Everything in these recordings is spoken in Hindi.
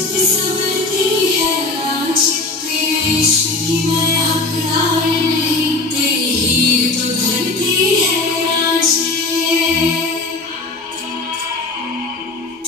चुप समझती है आज। तेरे इश्क की मैं हकदार नहीं, तेरी हीर तो धरती है आज।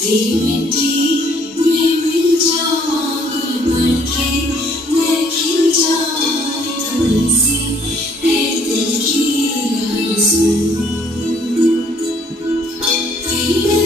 तेरी मिट्टी में मिल जावा गुल बन के मैं खिल जावा तुमसे मेरे दिल की आरज़ू तेरी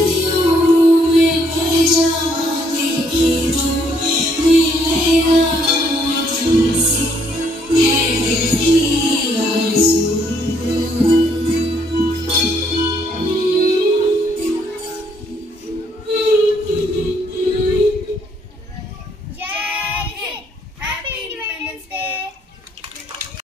Jesus.